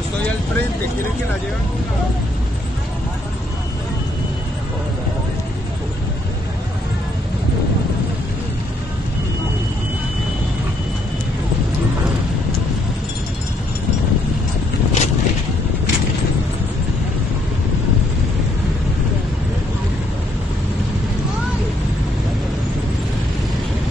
Estoy al frente, ¿quieren que la lleven?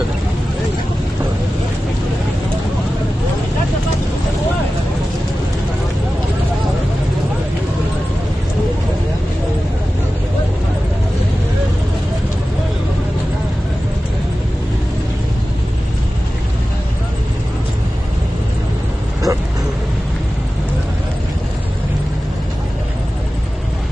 É?